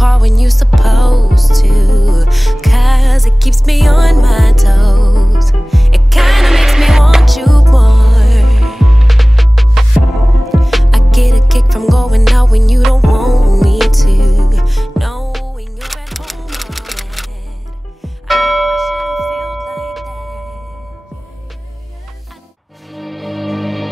when you're supposed to. Cause it keeps me on my toes.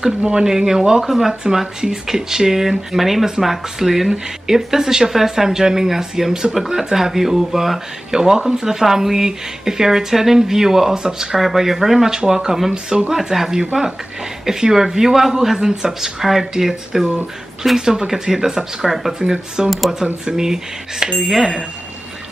Good morning and welcome back to Maxy's Kitchen. My name is Maxlin. If this is your first time joining us here, I'm super glad to have you over. You're welcome to the family. If you're a returning viewer or subscriber, you're very much welcome. I'm so glad to have you back. If you're a viewer who hasn't subscribed yet though, please don't forget to hit the subscribe button. It's so important to me. So yeah.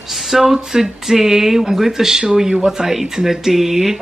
So today I'm going to show you what I eat in a day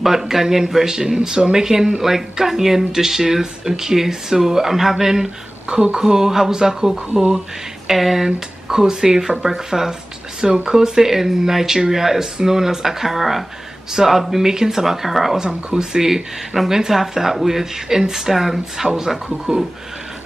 but Ghanaian version. So I'm making like Ghanaian dishes. Okay, so I'm having cocoa, Hausa cocoa, and koose for breakfast. So koose in Nigeria is known as akara. So I'll be making some akara or some koose, and I'm going to have that with instant Hausa cocoa.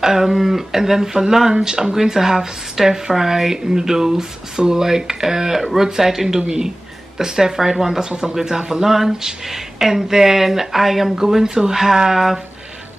Um, and then for lunch, I'm going to have stir fry noodles. So like uh, roadside indomie the stir fried one that's what i'm going to have for lunch. And then i am going to have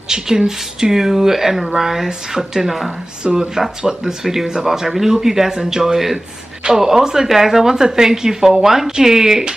chicken stew and rice for dinner. So that's what this video is about. I really hope you guys enjoy it. Oh also guys i want to thank you for 1k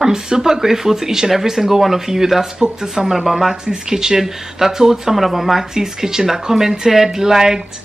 I'm super grateful to each and every single one of you that spoke to someone about Maxy's Kitchen, that told someone about Maxy's Kitchen, that commented, liked,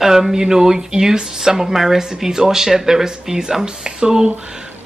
um, you know, used some of my recipes or shared the recipes. I'm so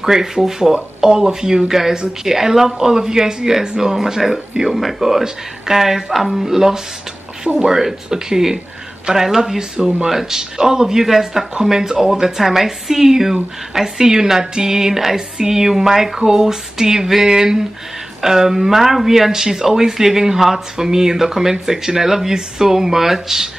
grateful for all of you guys okay? I love all of you guys. You guys know how much i love you. Oh my gosh. Guys i'm lost for words okay? But i love you so much. All of you guys that comment all the time i see you. I see you nadine. I see you michael steven um marian. She's always leaving hearts for me in the comment section. I love you so much.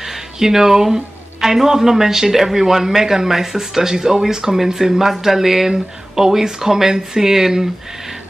You know I know I've not mentioned everyone. Megan, my sister, she's always commenting. Magdalene, always commenting.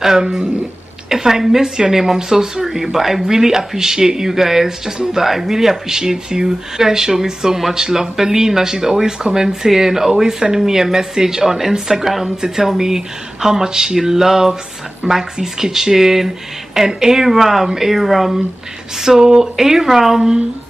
Um, if I miss your name, I'm so sorry, but I really appreciate you guys. Just know that I really appreciate you. You guys show me so much love. Belina, she's always commenting, always sending me a message on Instagram to tell me how much she loves Maxy's Kitchen. And Aram, Aram. So Aram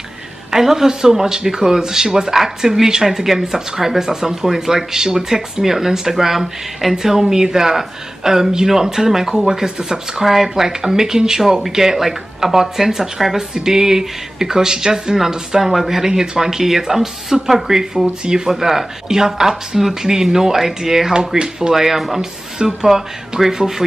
I love her so much because she was actively trying to get me subscribers at some point. Like she would text me on Instagram and tell me that, um, you know, I'm telling my co-workers to subscribe. Like I'm making sure we get like about 10 subscribers today because she just didn't understand why we hadn't hit 1k yet. I'm super grateful to you for that. You have absolutely no idea how grateful I am. I'm super grateful for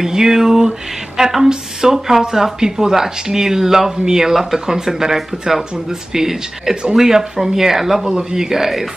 you and I'm so proud to have people that actually love me and love the content that I put out on this page it's only up from here i love all of you guys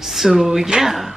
so yeah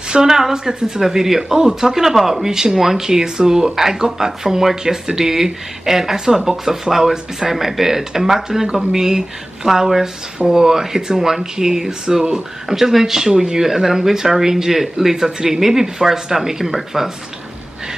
so now let's get into the video. Oh talking about reaching 1k so i got back from work yesterday and i saw a box of flowers beside my bed and magdalene got me flowers for hitting 1k so i'm just going to show you and then i'm going to arrange it later today maybe before i start making breakfast.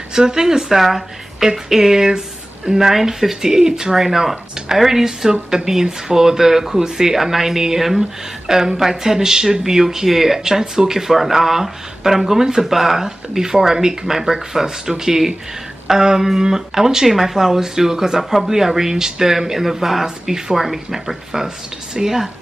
So the thing is that it is 9:58 right now. I already soaked the beans for the kose at 9 a.m um by 10 it should be okay. I'm trying to soak it for an hour but i'm going to bath before i make my breakfast okay? Um i won't show you my flowers too because i'll probably arrange them in the vase before i make my breakfast. So yeah.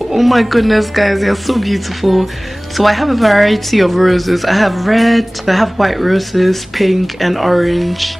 Oh my goodness guys they're so beautiful so i have a variety of roses i have red i have white roses pink and orange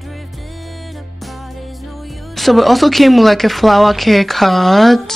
Drifting apart is no use. so it also came with like a flower care card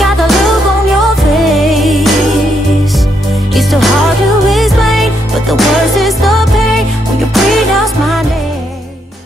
Got the look on your face. It's too hard to explain, but the worst is the pain.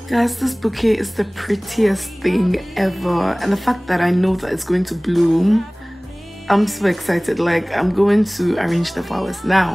guys this bouquet is the prettiest thing ever and the fact that i know that it's going to bloom i'm so excited like i'm going to arrange the flowers now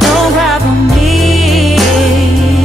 Don't me.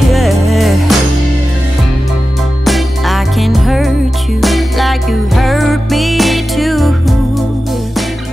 yeah. I can hurt you like you hurt me too.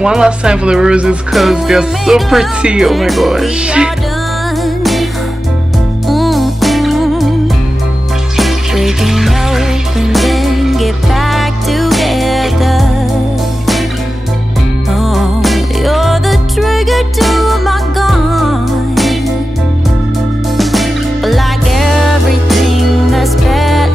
one last time for the roses because they're so pretty oh my gosh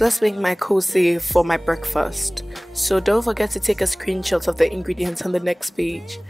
Let's make my koose for my breakfast. So don't forget to take a screenshot of the ingredients on the next page.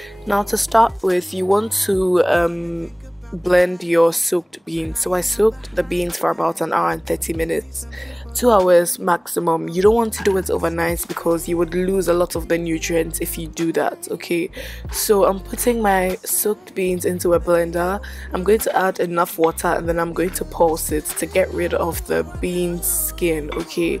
Now to start with, you want to um, blend your soaked beans. So I soaked the beans for about an hour and 30 minutes. Two hours maximum. You don't want to do it overnight because you would lose a lot of the nutrients if you do that. Okay, so I'm putting my soaked beans into a blender. I'm going to add enough water and then I'm going to pulse it to get rid of the bean skin. Okay,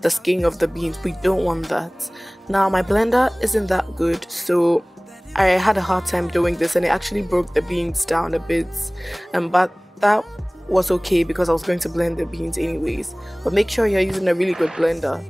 the skin of the beans. We don't want that. Now my blender isn't that good, so I had a hard time doing this and it actually broke the beans down a bit. Um, but that was okay because I was going to blend the beans anyways. But make sure you're using a really good blender.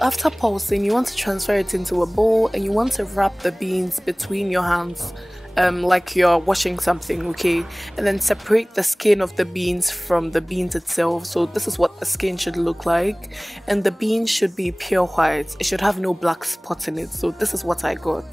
After pulsing, you want to transfer it into a bowl and you want to wrap the beans between your hands um, like you're washing something, okay? And then separate the skin of the beans from the beans itself. So this is what the skin should look like. And the beans should be pure white. It should have no black spots in it. So this is what I got.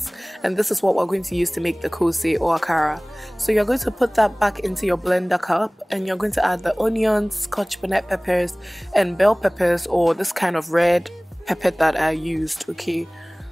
And this is what we're going to use to make the koose or akara. So you're going to put that back into your blender cup and you're going to add the onions, scotch bonnet peppers, and bell peppers or this kind of red pepper that I used, okay?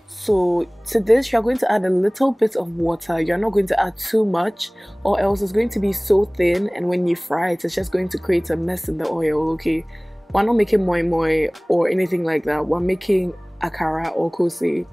So to this, you're going to add a little bit of water. You're not going to add too much, or else it's going to be so thin. And when you fry it, it's just going to create a mess in the oil. Okay, we're not making moi moi or anything like that. We're making akara or koose.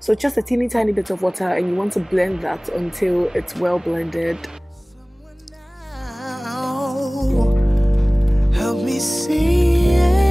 So just a teeny tiny bit of water, and you want to blend that until it's well blended. Help me see it.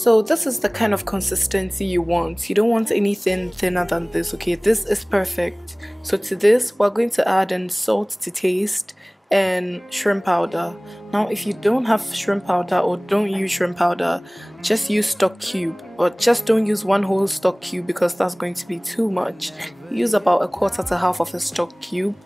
So this is the kind of consistency you want. You don't want anything thinner than this, okay? This is perfect. So to this, we're going to add in salt to taste and shrimp powder. Now, if you don't have shrimp powder or don't use shrimp powder, just use stock cube or just don't use one whole stock cube because that's going to be too much. Use about a quarter to half of a stock cube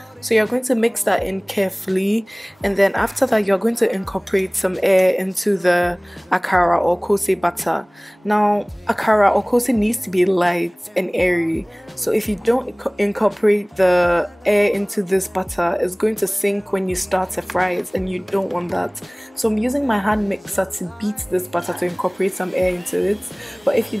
So you're going to mix that in carefully, and then after that, you're going to incorporate some air into the akara or koose butter. Now, akara or koose needs to be light and airy. So if you don't incorporate the air into this butter, it's going to sink when you start to fry it, and you don't want that. So I'm using my hand mixer to beat this butter to incorporate some air into it. But if you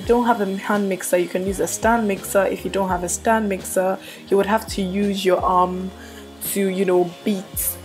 don't have a hand mixer, you can use a stand mixer. If you don't have a stand mixer, you would have to use your arm to, you know, beat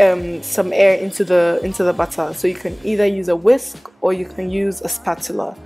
um, some air into the into the butter. So you can either use a whisk or you can use a spatula.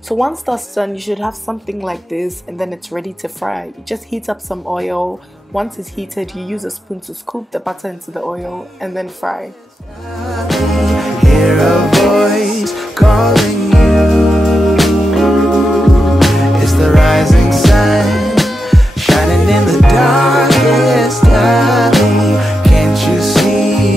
So once that's done, you should have something like this, and then it's ready to fry. You just heat up some oil. Once it's heated, you use a spoon to scoop the butter into the oil and then fry.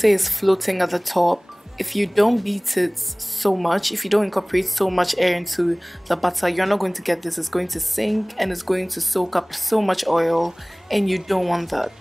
The is floating at the top? If you don't beat it so much, if you don't incorporate so much air into the butter, you're not going to get this. It's going to sink and it's going to soak up so much oil, and you don't want that.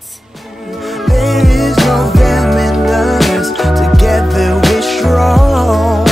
Together we're strong.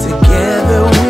Together we're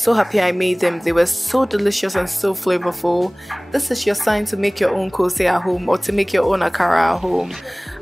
so happy I made them. They were so delicious and so flavorful. This is your sign to make your own koose at home or to make your own akara at home.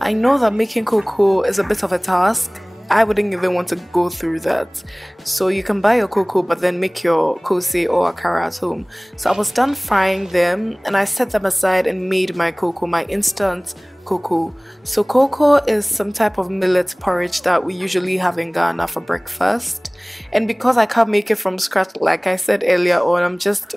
I know that making cocoa is a bit of a task. I wouldn't even want to go through that. So you can buy your cocoa but then make your koose or akara at home. So I was done frying them and I set them aside and made my cocoa, my instant cocoa. So cocoa is some type of millet porridge that we usually have in Ghana for breakfast. And because I can't make it from scratch, like I said earlier on, I'm just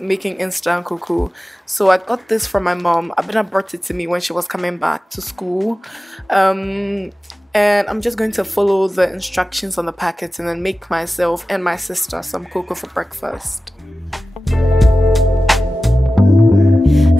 making instant cocoa. So I got this from my mom. Abina brought it to me when she was coming back to school. Um, and I'm just going to follow the instructions on the packet and then make myself and my sister some cocoa for breakfast.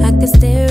I could stare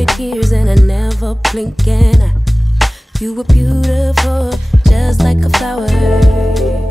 hundred years and I never blink an eye. You were beautiful, just like a flower.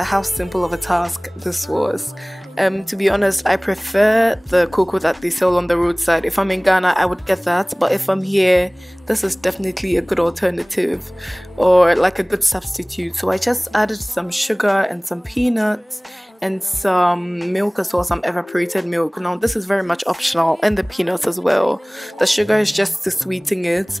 How simple of a task this was. Um, to be honest, I prefer the cocoa that they sell on the roadside. If I'm in Ghana, I would get that, but if I'm here, this is definitely a good alternative or like a good substitute. So I just added some sugar and some peanuts and some milk as well, some evaporated milk. Now, this is very much optional, and the peanuts as well. The sugar is just to sweeten it.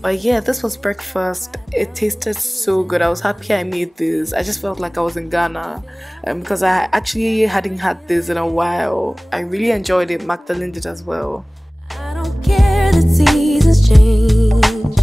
But yeah, this was breakfast. It tasted so good. I was happy I made this. I just felt like I was in Ghana um, because I actually hadn't had this in a while. I really enjoyed it. Magdalene did as well. I don't care the seasons change.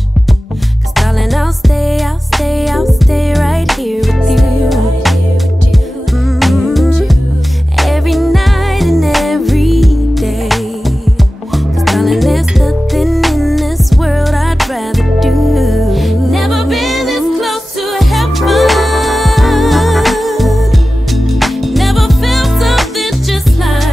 Cause darling, I'll stay, I'll stay, I'll stay right here with you.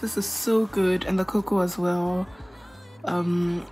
This is so good and the cocoa as well um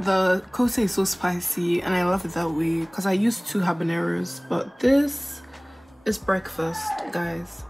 the koose is so spicy and i love it that way because i used two habaneros but this is breakfast guys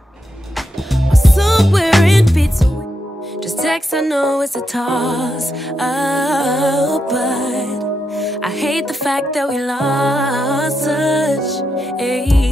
somewhere in between. Just text, I know it's a toss up, but I hate the fact that we lost such a.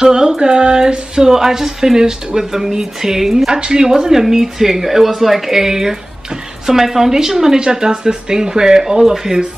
hello guys. So i just finished with the meeting. Actually it wasn't a meeting. It was like a so my foundation manager does this thing where all of his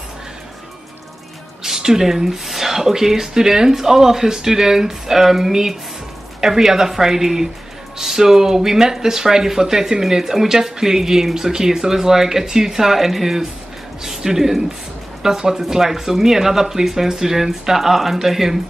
students okay students all of his students um, meets every other friday. So we met this friday for 30 minutes and we just play games okay? So it's like a tutor and his students. That's what it's like. So me and other placement students that are under him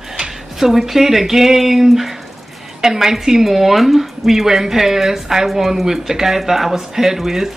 so we played a game and my team won. We were in pairs. I won with the guy that i was paired with.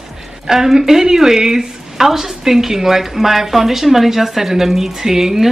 Um anyways i was just thinking like my foundation manager said in the meeting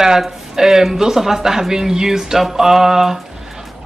that um those of us that haven't used up our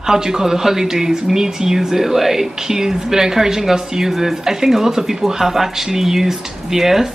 how do you call it holidays we need to use it. Like he's been encouraging us to use it. I think a lot of people have actually used theirs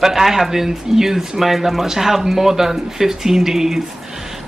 but i haven't used mine that much. I have more than 15 days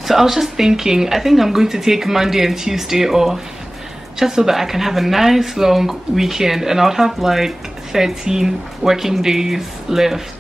so i was just thinking i think i'm going to take monday and tuesday off just so that i can have a nice long weekend and i'll have like 13 working days left.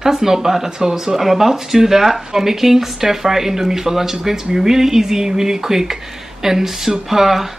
That's not bad at all. So i'm about to do that. I'm making stir fry indomie for lunch. It's going to be really easy really quick and super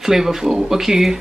flavorful. Okay.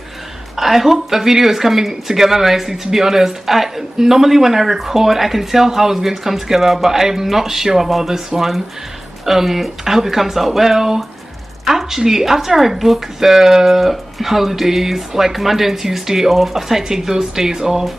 I hope the video is coming together nicely to be honest. I normally when i record i can tell how it's going to come together but i'm not sure about this one um i hope it comes out well. Actually after i book the holidays like monday and tuesday off after i take those days off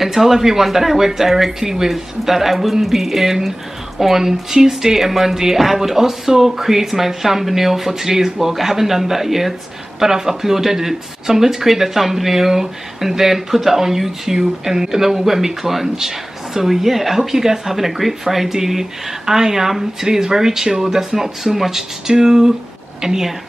and tell everyone that i work directly with that i wouldn't be in on tuesday and monday i would also create my thumbnail for today's vlog. I haven't done that yet but i've uploaded it. So i'm going to create the thumbnail and then put that on youtube and, and then we'll go and make lunch so yeah i hope you guys are having a great friday. I am. Today is very chill. There's not too much to do. And yeah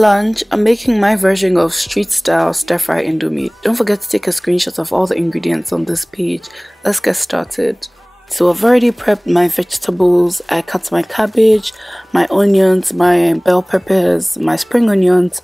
lunch, I'm making my version of street style stir fry indomie. Don't forget to take a screenshot of all the ingredients on this page. Let's get started. So I've already prepped my vegetables. I cut my cabbage, my onions, my bell peppers, my spring onions,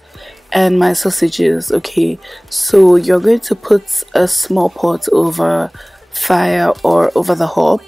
and my sausages. Okay, so you're going to put a small pot over fire or over the hob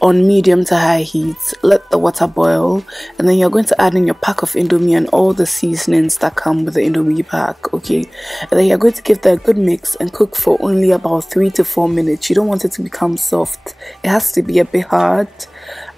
on medium to high heat let the water boil and then you're going to add in your pack of indomie and all the seasonings that come with the indomie pack okay? And then you're going to give that a good mix and cook for only about three to four minutes. You don't want it to become soft. It has to be a bit hard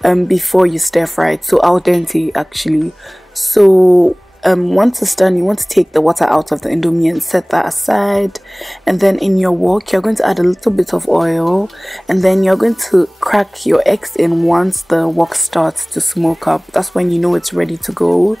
um before you stir fry it. So al dente actually. So um, once it's done, you want to take the water out of the indomie and set that aside. And then in your wok, you're going to add a little bit of oil, and then you're going to crack your eggs in once the wok starts to smoke up. That's when you know it's ready to go.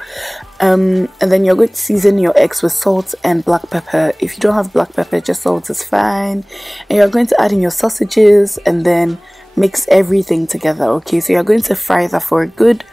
Um, and then you're going to season your eggs with salt and black pepper. If you don't have black pepper, just salt is fine. And you're going to add in your sausages and then mix everything together. Okay, so you're going to fry that for a good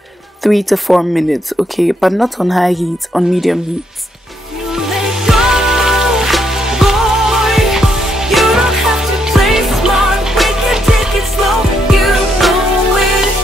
three to four minutes. Okay, but not on high heat, on medium heat. You let go, boy. You don't have to play smart. We can take it slow. You know it.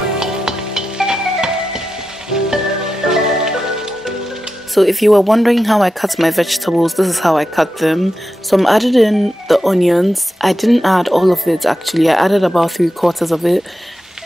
So if you were wondering how I cut my vegetables, this is how I cut them. So I'm added in the onions. I didn't add all of it actually. I added about three quarters of it.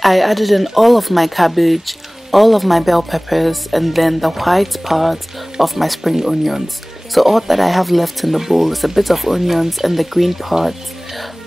I added in all of my cabbage, all of my bell peppers, and then the white part of my spring onions. So all that I have left in the bowl is a bit of onions and the green part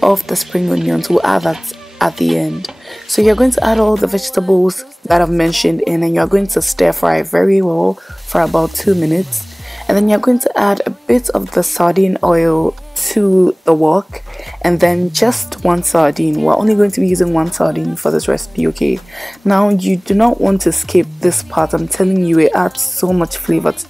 of the spring onions. We'll add that at the end. So you're going to add all the vegetables that I've mentioned in and you're going to stir fry very well for about two minutes. And then you're going to add a bit of the sardine oil to the wok and then just one sardine. We're only going to be using one sardine for this recipe, okay? Now you do not want to skip this part. I'm telling you, it adds so much flavor to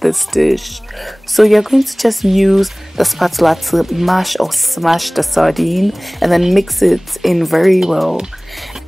this dish. So you're going to just use the spatula to mash or smash the sardine and then mix it in very well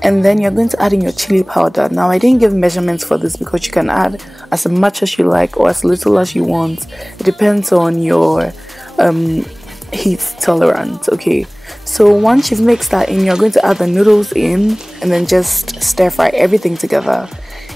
and then you're going to add in your chili powder. Now i didn't give measurements for this because you can add as much as you like or as little as you want. It depends on your um, heat tolerance okay? So once you've mixed that in you're going to add the noodles in and then just stir fry everything together.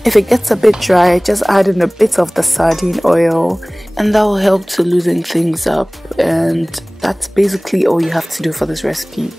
If it gets a bit dry just add in a bit of the sardine oil and that will help to loosen things up. And that's basically all you have to do for this recipe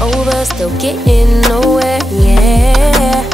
over, still getting nowhere. Yeah.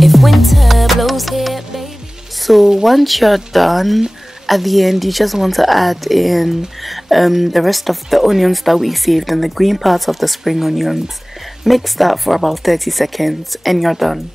If winter blows here, baby. So once you're done, at the end you just want to add in um, the rest of the onions that we saved and the green parts of the spring onions. Mix that for about 30 seconds and you're done.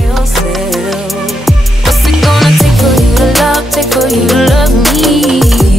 yourself. What's it gonna take for you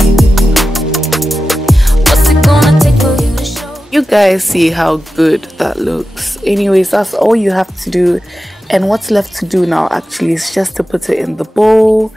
You guys see how good that looks. Anyways, that's all you have to do. And what's left to do now actually is just to put it in the bowl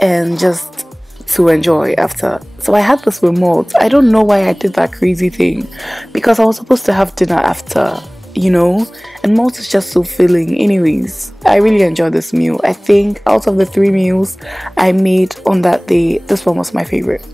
and just to enjoy after. So I had this with malt. I don't know why I did that crazy thing because I was supposed to have dinner after, you know, and malt is just so filling. Anyways, I really enjoyed this meal. I think out of the three meals I made on that day, this one was my favorite.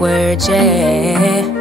Backward, yeah.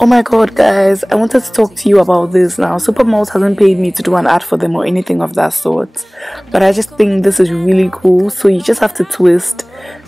Oh my god, guys, I wanted to talk to you about this now. Supermalt hasn't paid me to do an ad for them or anything of that sort, but I just think this is really cool. So, you just have to twist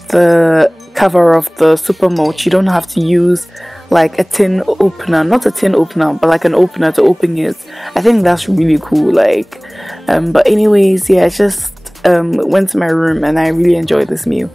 the cover of the Supermalt. You don't have to use like a tin opener, not a tin opener, but like an opener to open it. I think that's really cool. Like, um, but anyways, yeah, I just um went to my room and I really enjoyed this meal.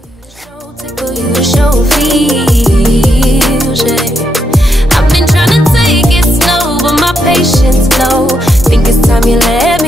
I've been take it slow, but my patience low. Think it's time you let me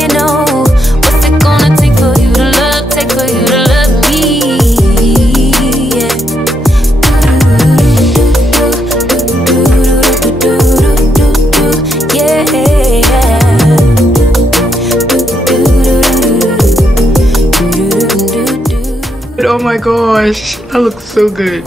gosh, that looks so good.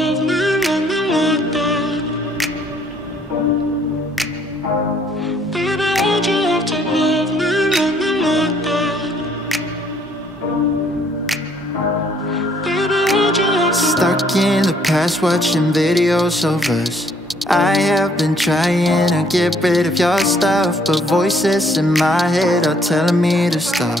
Watching videos of us. I have been trying to get rid of your stuff, but voices in my head are telling me to stop.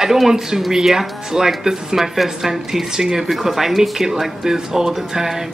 I don't want to react like this is my first time tasting it because I make it like this all the time.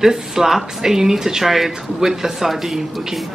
This slaps and you need to try it with the sardine, okay?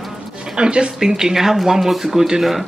I'm just thinking I have one more to go dinner.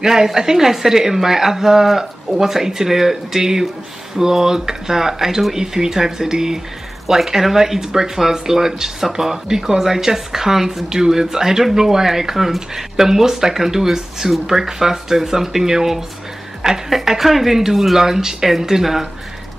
Guys, I think I said it in my other what I eat in a day vlog that I don't eat three times a day. Like I never eat breakfast, lunch, supper because I just can't do it. I don't know why I can't. The most I can do is to breakfast and something else. I can't, I can't even do lunch and dinner.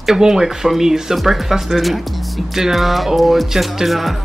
It won't work for me. So breakfast and dinner or just dinner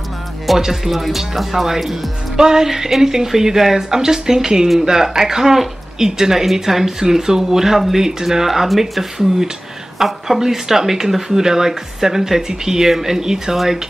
or just lunch. That's how I eat. But anything for you guys. I'm just thinking that I can't eat dinner anytime soon. So would have late dinner. I'd make the food. I'll probably start making the food at like 7.30 p.m. and eat at like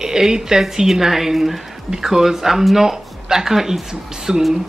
8.39 because I'm not, I can't eat soon.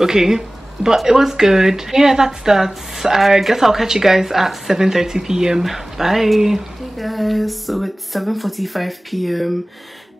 Okay? But it was good. Yeah that's that. I guess i'll catch you guys at 7:30 p.m bye. Hey guys. So it's 7:45 p.m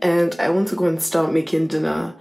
and i want to go and start making dinner.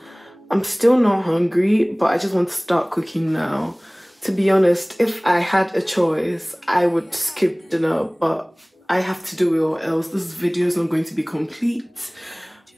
I'm still not hungry but i just want to start cooking now to be honest if i had a choice i would skip dinner but i have to do it or else this video is not going to be complete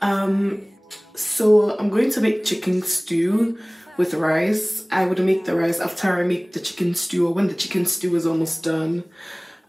um so i'm going to make chicken stew with rice. I would make the rice after I make the chicken stew or when the chicken stew is almost done.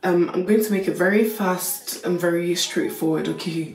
Um, I'm going to make it very fast and very straightforward, okay?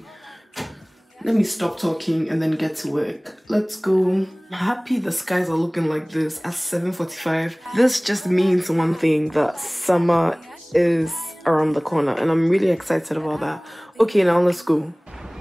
Let me stop talking and then get to work. Let's go. I'm happy the skies are looking like this at 7.45. This just means one thing, that summer is around the corner and I'm really excited about that. Okay, now let's go.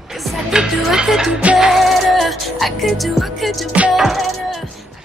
Cause I could do, I could do better. I could do, I could do better.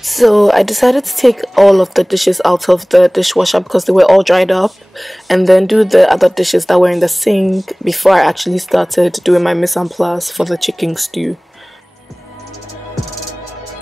So I decided to take all of the dishes out of the dishwasher because they were all dried up and then do the other dishes that were in the sink before I actually started doing my mise en place for the chicken stew.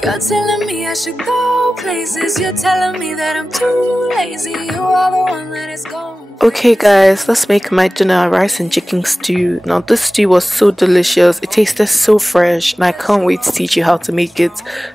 You're telling me I should go places. You're telling me that I'm too lazy. You are the one that is going. Okay guys, let's make my dinner rice and chicken stew. Now this stew was so delicious, it tasted so fresh and I can't wait to teach you how to make it.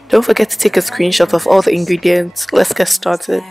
Don't forget to take a screenshot of all the ingredients. Let's get started.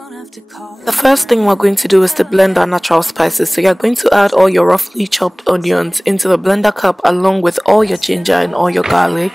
The first thing we're going to do is to blend our natural spices. So you're going to add all your roughly chopped onions into the blender cup along with all your ginger and all your garlic.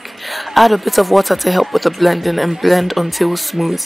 Add a bit of water to help with the blending and blend until smooth.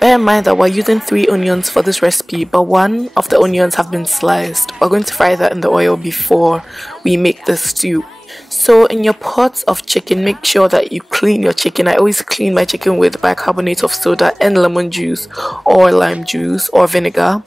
Bear in mind that we're using three onions for this recipe, but one of the onions have been sliced. We're going to fry that in the oil before we make the stew. So in your pots of chicken, make sure that you clean your chicken. I always clean my chicken with bicarbonate of soda and lemon juice or lime juice or vinegar.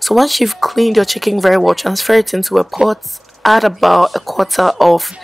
So once you've cleaned your chicken very well, transfer it into a pot. Add about a quarter of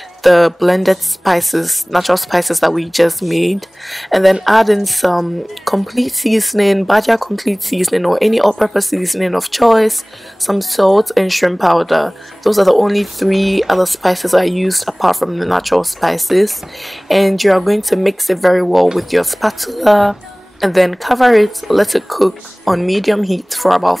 the blended spices, natural spices that we just made, and then add in some complete seasoning, Badia complete seasoning, or any all-purpose seasoning of choice, some salt and shrimp powder. Those are the only three other spices I used apart from the natural spices, and you are going to mix it very well with your spatula. And then cover it, let it cook on medium heat for about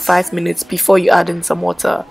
5 minutes before you add in some water.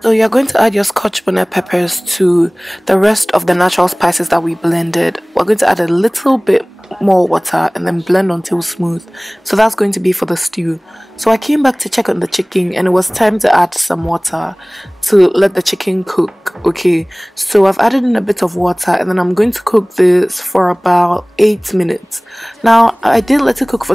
So you're going to add your scotch bonnet peppers to the rest of the natural spices that we blended. We're going to add a little bit more water and then blend until smooth. So that's going to be for the stew. So I came back to check on the chicken and it was time to add some water to let the chicken cook. Okay, so I've added in a bit of water and then I'm going to cook this for about 8 minutes. Now I did let it cook for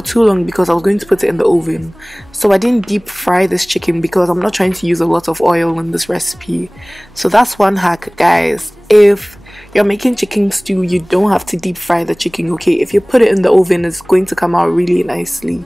too long because I was going to put it in the oven. So I didn't deep fry this chicken because I'm not trying to use a lot of oil in this recipe. So that's one hack guys. If you're making chicken stew, you don't have to deep fry the chicken, okay? If you put it in the oven, it's going to come out really nicely.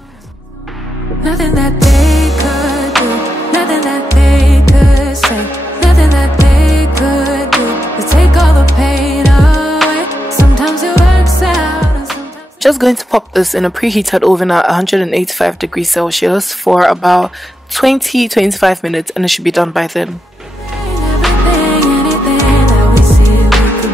Nothing that they could do, nothing that they could say, nothing that they could do to take all the pain away. Sometimes it works out, sometimes. Just going to pop this in a preheated oven at 185 degrees Celsius for about 20-25 minutes and it should be done by then.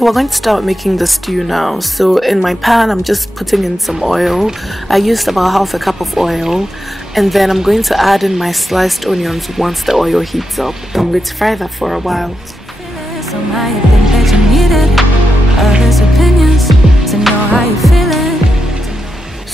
So we're going to start making the stew now. So in my pan, I'm just putting in some oil. I used about half a cup of oil. And then I'm going to add in my sliced onions once the oil heats up. I'm going to fry that for a while.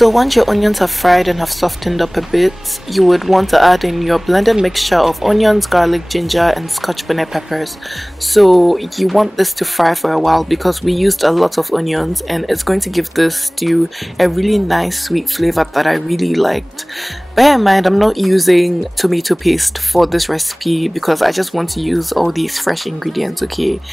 So once your onions have fried and have softened up a bit, you would want to add in your blended mixture of onions, garlic, ginger and scotch bonnet peppers. So you want this to fry for a while because we used a lot of onions and it's going to give this stew a really nice sweet flavor that I really liked. Bear in mind I'm not using tomato paste for this recipe because I just want to use all these fresh ingredients, okay?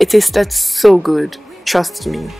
It tasted so good, trust me.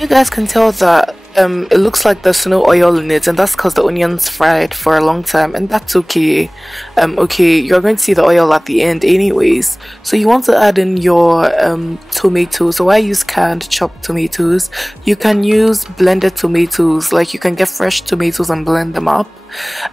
You guys can tell that um, it looks like there's no oil in it and that's because the onions fried for a long time and that's okay. Um, okay you're going to see the oil at the end anyways. So you want to add in your um, tomatoes. So I use canned chopped tomatoes. You can use blended tomatoes like you can get fresh tomatoes and blend them up.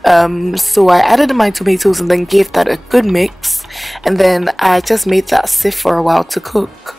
Um, so I added my tomatoes and then gave that a good mix and then I just made that sit for a while to cook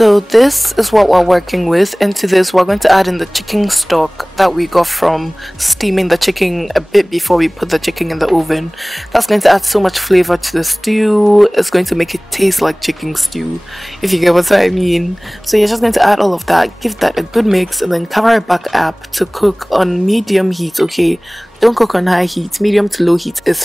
So this is what we're working with. Into this, we're going to add in the chicken stock that we got from steaming the chicken a bit before we put the chicken in the oven. That's going to add so much flavor to the stew. It's going to make it taste like chicken stew, if you get what I mean. So you're just going to add all of that, give that a good mix, and then cover it back up to cook on medium heat, okay? Don't cook on high heat, medium to low heat is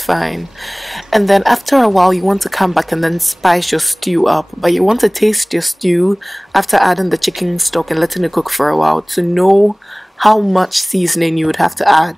fine. And then after a while, you want to come back and then spice your stew up. But you want to taste your stew after adding the chicken stock and letting it cook for a while to know how much seasoning you would have to add.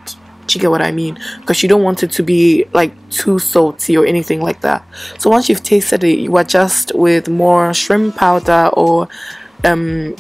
Do you get what I mean? Because you don't want it to be like too salty or anything like that. So once you've tasted it, you adjust with more shrimp powder or um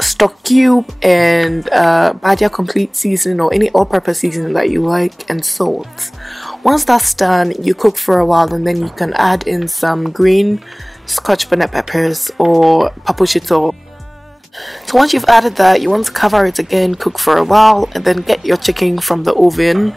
stock cube and uh, complete seasoning or any all-purpose seasoning that you like and salt. Once that's done, you cook for a while and then you can add in some green scotch bonnet peppers or kpakpo shito. So once you've added that, you want to cover it again, cook for a while, and then get your chicken from the oven,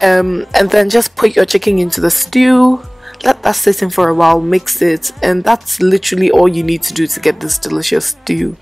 um, and then just put your chicken into the stew. Let that sit in for a while, mix it, and that's literally all you need to do to get this delicious stew.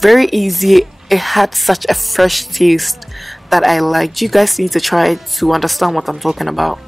Very easy. It had such a fresh taste that I liked. You guys need to try to understand what I'm talking about.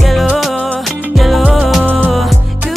Yellow, yellow. You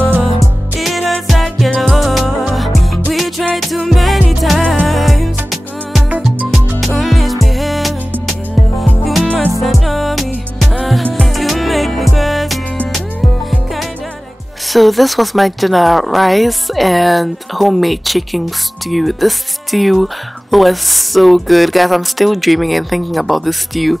So this was my dinner rice and homemade chicken stew. This stew was so good, guys. I'm still dreaming and thinking about this stew.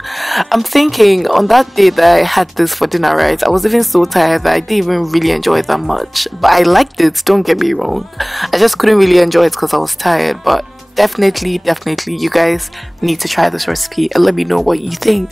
I'm thinking on that day that I had this for dinner, right? I was even so tired that I didn't even really enjoy it that much. But I liked it. Don't get me wrong. I just couldn't really enjoy it because I was tired. But definitely, definitely, you guys need to try this recipe and let me know what you think.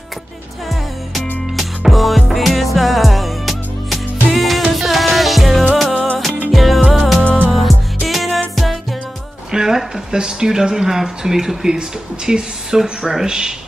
I like that the stew doesn't have tomato paste. It tastes so fresh.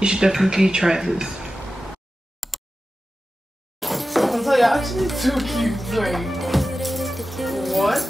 You should definitely try this. So you're actually too cute, like what?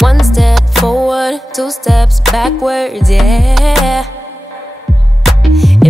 One step forward, two steps backwards, yeah.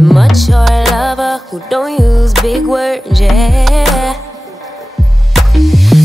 Immature lover who don't use big words, yeah.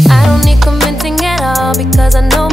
I don't need convincing at all because I know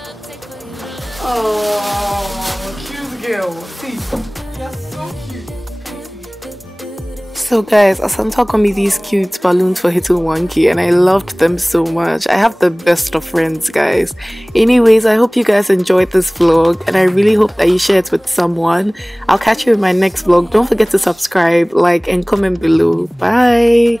So guys, Asanta got me these cute balloons for Hitowonki and I loved them so much. I have the best of friends guys. Anyways, I hope you guys enjoyed this vlog and I really hope that you share it with someone. I'll catch you in my next vlog. Don't forget to subscribe, like and comment below. Bye!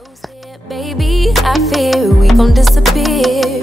Baby, I fear we disappear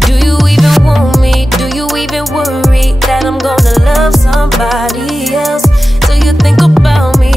Do you even want me? Do you even worry That I'm gonna love somebody else? Do you think about me?